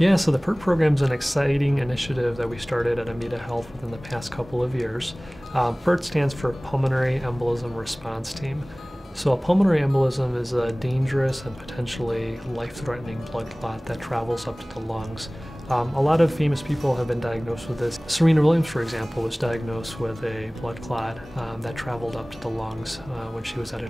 Yeah, so the PERT program is an exciting initiative that we started at AMITA Health within the past couple of years. Um, PERT stands for Pulmonary Embolism Response Team. So, a pulmonary embolism is a dangerous and potentially life threatening blood clot that travels up to the lungs. Um, a lot of famous people have been diagnosed with this. Serena Williams, for example, was diagnosed with a blood clot um, that traveled up to the lungs uh, when she was at a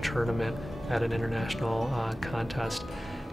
tournament at an international uh, contest.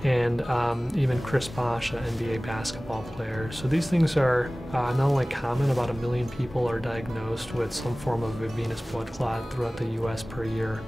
And um, even Chris Bosh, an NBA basketball player. So these things are uh, not only common, about a million people are diagnosed with some form of a venous blood clot throughout the US per year.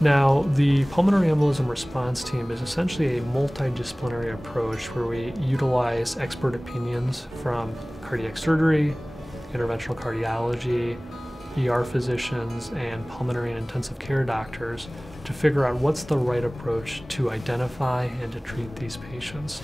Now, the pulmonary embolism response team is essentially a multidisciplinary approach where we utilize expert opinions from cardiac surgery, interventional cardiology, ER physicians, and pulmonary and intensive care doctors to figure out what's the right approach to identify and to treat these patients.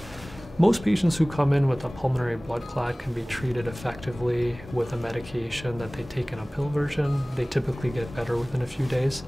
Most patients who come in with a pulmonary blood clot can be treated effectively with a medication that they take in a pill version. They typically get better within a few days.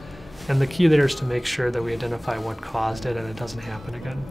And the key there is to make sure that we identify what caused it and it doesn't happen again.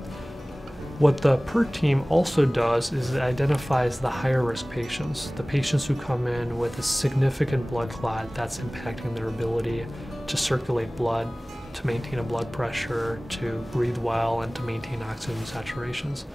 What the PERT team also does is it identifies the higher risk patients, the patients who come in with a significant blood clot that's impacting their ability to circulate blood, to maintain a blood pressure, to breathe well, and to maintain oxygen saturations.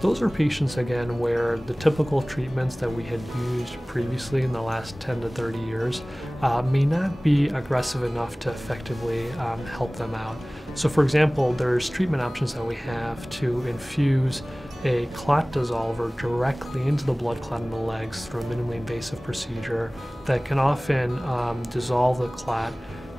Those are patients, again, where the typical treatments that we had used previously in the last 10 to 30 years uh, may not be aggressive enough to effectively um, help them out. So, for example, there's treatment options that we have to infuse a clot dissolver directly into the blood clot in the legs through a minimally invasive procedure that can often um, dissolve the clot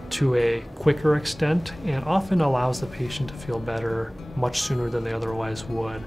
to a quicker extent and often allows the patient to feel better much sooner than they otherwise would.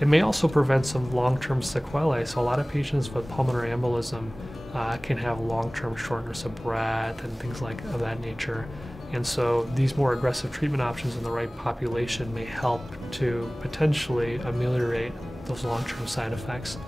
It may also prevent some long-term sequelae. So a lot of patients with pulmonary embolism uh, can have long-term shortness of breath and things like of that nature. And so these more aggressive treatment options in the right population may help to potentially ameliorate those long-term side effects.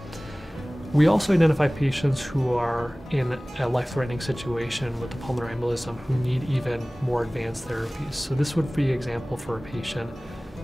We also identify patients who are in a life-threatening situation with the pulmonary embolism who need even more advanced therapies. So this would be an example for a patient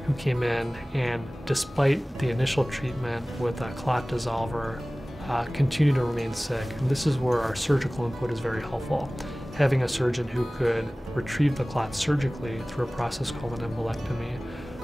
who came in and despite the initial treatment with a clot dissolver, uh, continue to remain sick. And this is where our surgical input is very helpful. Having a surgeon who could retrieve the clot surgically through a process called an embolectomy,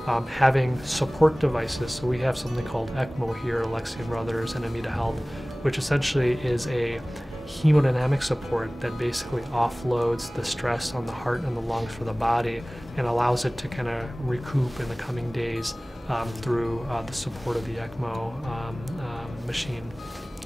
um, having support devices. So we have something called ECMO here, Alexian Brothers and AMITA Health, which essentially is a hemodynamic support that basically offloads the stress on the heart and the lungs for the body and allows it to kind of recoup in the coming days um, through uh, the support of the ECMO um, um, machine.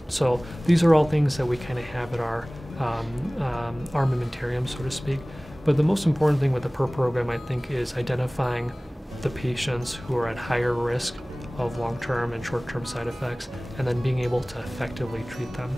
So these are all things that we kind of have at our um, um, armamentarium, so to speak. But the most important thing with the PERT program, I think, is identifying the patients who are at higher risk of long-term and short-term side effects, and then being able to effectively treat them.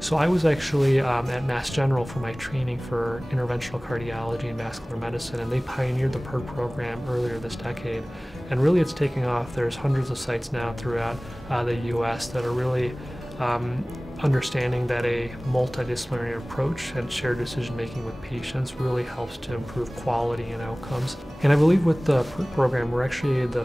So I was actually um, at Mass General for my training for interventional cardiology and vascular medicine, and they pioneered the PERT program earlier this decade. And really, it's taking off. There's hundreds of sites now throughout uh, the U.S. that are really um, understanding that a multidisciplinary approach and shared decision making with patients really helps to improve quality and outcomes. And I believe with the PERT program, we're actually the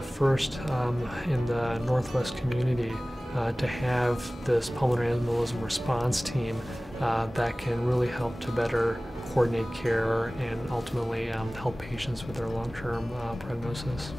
first um, in the Northwest community uh, to have this pulmonary embolism response team uh, that can really help to better coordinate care and ultimately um, help patients with their long-term uh, prognosis.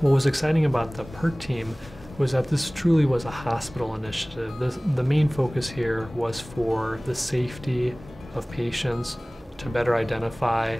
What was exciting about the PERT team was that this truly was a hospital initiative. This, the main focus here was for the safety of patients to better identify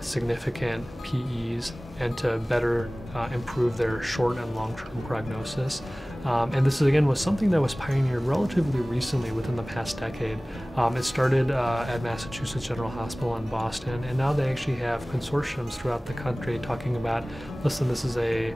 significant PEs and to better uh, improve their short and long-term prognosis. Um, and this again was something that was pioneered relatively recently within the past decade. Um, it started uh, at Massachusetts General Hospital in Boston, and now they actually have consortiums throughout the country talking about, listen, this is a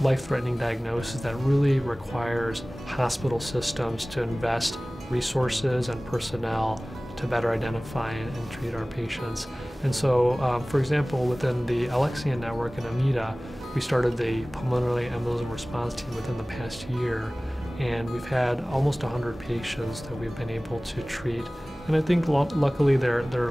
life-threatening diagnosis that really requires hospital systems to invest resources and personnel to better identify and, treat our patients. And so, um, for example, within the Alexian network in AMITA, we started the pulmonary embolism response team within the past year, and we've had almost 100 patients that we've been able to treat. And I think luckily their, their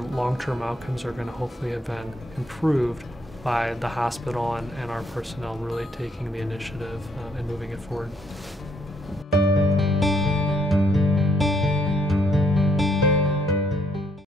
long-term outcomes are going to hopefully have been improved by the hospital and, and our personnel really taking the initiative um, and moving it forward.